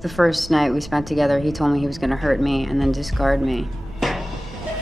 The first night we spent together, he told me he was going to hurt me and then discard me.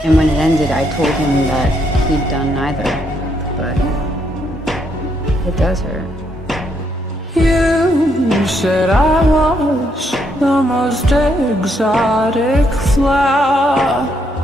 And when it ended, I told him that he'd done neither. But it does hurt. You said I was the most exotic flower,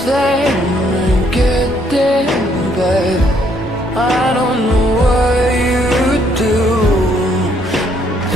them to get there, but I don't know what you do.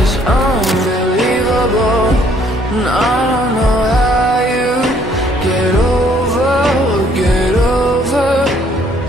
It's unbelievable, and I don't know how you get over, get over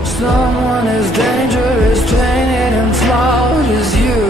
someone as dangerous, tainted, and flawed as you.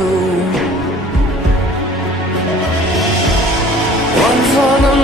One for the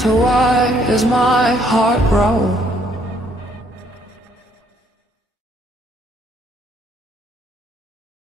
So why is my heart roll?